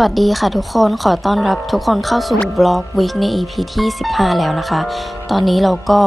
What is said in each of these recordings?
วัสดีค่ะทุกคนขอต้อนรับทุกคนเข้าสู่บล็อกวีคใน EP ที่ 15 แล้วนะคะ ตอนนี้เราก็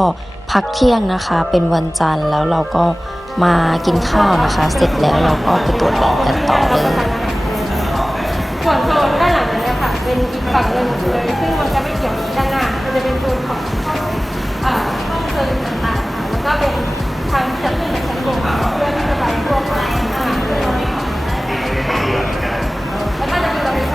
พักเที่ยงนะคะ เป็นวันจันทร์แล้วเราก็มากินข้าวนะคะ เสร็จแล้วเราก็ไปตรวจแลบกันต่อเลยส่วนโซนด้านหลังนั้นเนี่ยค่ะ เป็นอีกฝั่งหนึ่งเลย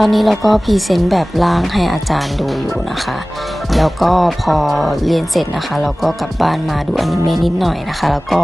อนนี้เราก็พรีเซนต์แบบล่างให้อาจารย์ดูอยู่นะคะ แล้วก็พอเรียนเสร็จนะคะ เราก็กลับบ้านมาดูอนิเมะนิดหน่อยนะคะ แล้วก็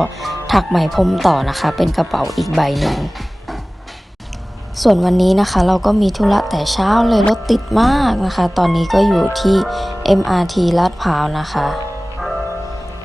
ถักไหมพรมต่อนะคะ เป็นกระเป๋าอีกใบหนึ่งส่วนวันนี้นะคะเราก็มีธุระแต่เช้าเลยรถติดมากนะคะ ตอนนี้ก็อยู่ที่ MRT ลาดพร้าวนะคะ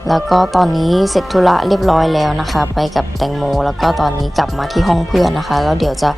แล้วก็ตอนนี้เสร็จธุระเรียบร้อยแล้วนะคะ ไปกับแตงโม แล้วก็ตอนนี้กลับมาที่ห้องเพื่อนนะคะ แล้วเดี๋ยวจะ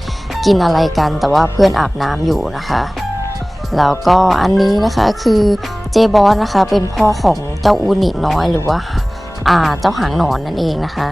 กินอะไรกันแต่ว่าเพื่อนอาบน้ำอยู่นะคะแล้วก็อันนี้นะคะคือเจบอสนะคะเป็นพ่อของเจ้าอูนิน้อยหรือว่าอ่าเจ้าหางหนอนนั่นเองนะคะ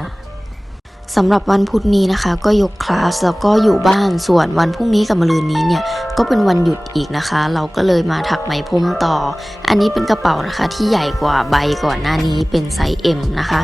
สำหรับวันพุธนี้นะคะ ก็ยกคลาสแล้วก็อยู่บ้านส่วนวันพรุ่งนี้กับมะรืนนี้เนี่ยก็เป็นวันหยุดอีกนะคะ เราก็เลยมาถักไหมพรมต่อ อันนี้เป็นกระเป๋านะคะที่ใหญ่กว่าใบก่อนหน้านี้เป็นไซส์ M นะคะ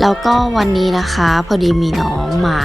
แล้วก็วันนี้นะคะพอดีมีน้องมา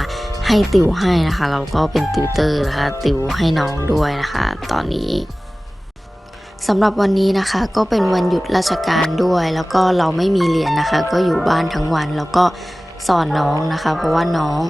ให้ติวให้นะคะ เราก็เป็นติวเตอร์นะคะติวให้น้องด้วยนะคะ ตอนนี้สำหรับวันนี้นะคะก็เป็นวันหยุดราชการด้วย แล้วก็เราไม่มีเรียนนะคะ ก็อยู่บ้านทั้งวันแล้วก็ สอนน้องนะคะ เพราะว่าน้อง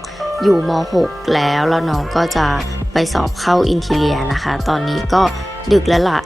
อยู่ม .6 แล้วแล้วน้องก็จะไปสอบเข้าอินทีเรียนะคะ ตอนนี้ก็ดึกแล้วละ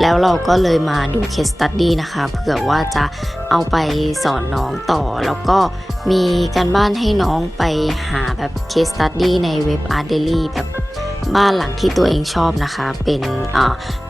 แล้วเราก็เลยมาดูเคสตัดดี้นะคะเผื่อว่าจะเอาไปสอนน้องต่อ แล้วก็มีการบ้านให้น้องไปหาแบบเคสตัดดี้ในเว็บ Art Daily แบบบ้านหลังที่ตัวเองชอบนะคะ เป็น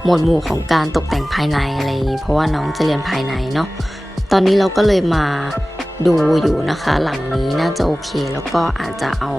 หมวดหมู่ของการตกแต่งภายในอะไรอย่างนี้เพราะว่าน้องจะเรียนภายในเนาะตอนนี้เราก็เลยมา ดูอยู่นะคะ หลังนี้น่าจะโอเค แล้วก็อาจจะเอา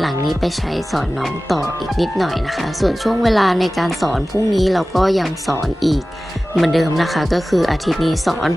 หลังนี้ไปใช้สอนน้องต่ออีกนิดหน่อยนะคะ ส่วนช่วงเวลาในการสอนพรุ่งนี้เราก็ยังสอนอีกเหมือนเดิมนะคะ ก็คืออาทิตย์นี้สอน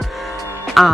อา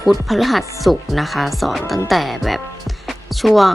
พุธพฤหัสศุกร์นะคะ สอนตั้งแต่แบบช่วง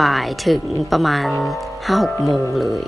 บ่ายๆถึงประมาณ 5-6 โมงเลย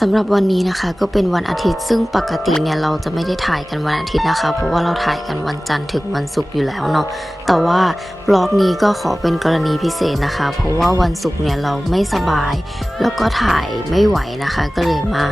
สำหรับวันนี้นะคะก็เป็นวันอาทิตย์ซึ่งปกติเนี่ยเราจะไม่ได้ถ่ายกันวันอาทิตย์นะคะ เพราะว่าเราถ่ายกันวันจันทร์ถึงวันศุกร์อยู่แล้วเนาะแต่ว่าบล็อกนี้ก็ขอเป็นกรณีพิเศษนะคะ เพราะว่าวันศุกร์เนี่ยเราไม่สบาย แล้วก็ถ่ายไม่ไหวนะคะ ก็เลยมา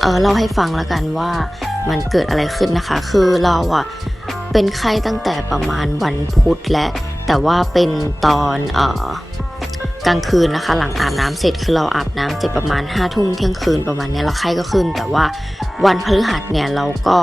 เออเล่าให้ฟังแล้วกันว่ามันเกิดอะไรขึ้นนะคะ คือเราอะเป็นไข้ตั้งแต่ประมาณวันพุธและแต่ว่าเป็นตอนเออ กลางคืนนะคะ หลังอาบน้ำเสร็จคือเราอาบน้ำเสร็จประมาณ5้าทุ่มเที่ยงคืนประมาณนี้เราไข้ก็ขึ้น แต่ว่าวันพฤหัสเนี่ยเราก็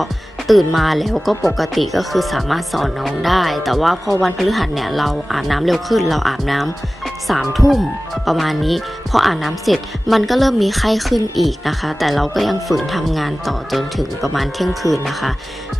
ตื่นมาแล้วก็ปกติก็คือสามารถสอนน้องได้ แต่ว่าพอวันพฤหัสเนี่ยเราอาบน้ำเร็วขึ้น เราอาบน้ำสามทุ่มประมาณนี้พออาบน้ำเสร็จมันก็เริ่มมีไข้ขึ้นอีกนะคะ แต่เราก็ยังฝืนทำงานต่อจนถึงประมาณเที่ยงคืนนะคะ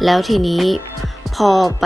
แล้วทีนี้ พอไป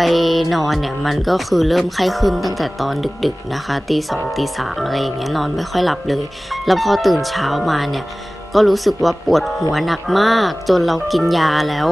นอนเนี่ยมันก็คือเริ่มไข้ขึ้นตั้งแต่ตอนดึกๆนะคะตีสองตีสามอะไรอย่างเงี้ยนอนไม่ค่อยหลับเลย แล้วพอตื่นเช้ามาเนี่ยก็รู้สึกว่าปวดหัวหนักมาก จนเรากินยาแล้ว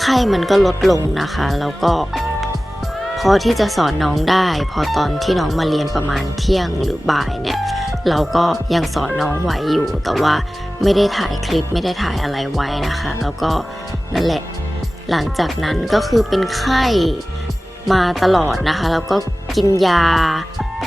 ไข้มันก็ลดลงนะคะ แล้วก็ พอที่จะสอนน้องได้ พอตอนที่น้องมาเรียนประมาณเที่ยงหรือบ่ายเนี่ย เราก็ยังสอนน้องไหวอยู่ แต่ว่าไม่ได้ถ่ายคลิปไม่ได้ถ่ายอะไรไว้นะคะ แล้วก็นั่นแหละ หลังจากนั้นก็คือเป็นไข้มาตลอดนะคะ แล้วก็กินยา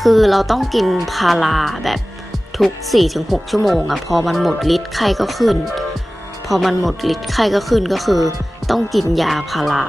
คือเราต้องกินพาราแบบทุก 4-6 ชั่วโมงอะพอมันหมดฤทธิ์ไข้ก็ขึ้น พอมันหมดฤทธิ์ไข้ก็ขึ้นก็คือ ต้องกินยาพารา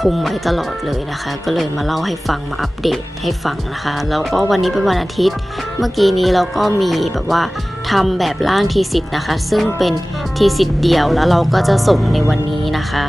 คุมไว้ตลอดเลยนะคะ ก็เลยมาเล่าให้ฟังมาอัปเดตให้ฟังนะคะ แล้วก็วันนี้เป็นวันอาทิตย์ เมื่อกี้นี้เราก็มีแบบว่าทำแบบร่างทีสิทธ์นะคะ ซึ่งเป็นทีสิทธ์เดียวแล้วเราก็จะส่งในวันนี้นะคะ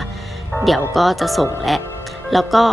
เดี๋ยวก็จะส่งและ แล้วก็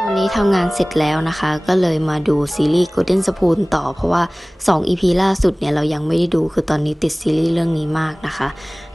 ตอนนี้ทำงานเสร็จแล้วนะคะ ก็เลยมาดูซีรีส์ Golden Spoon ต่อ เพราะว่า 2 EP ล่าสุดเนี่ยเรายังไม่ได้ดูคือตอนนี้ติดซีรีส์เรื่องนี้มากนะคะ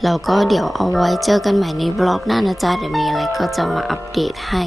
แล้วก็เดี๋ยวเอาไว้เจอกันใหม่ในบล็อกหน้านะจ๊ะเดี๋ยวมีอะไรก็จะมาอัปเดตให้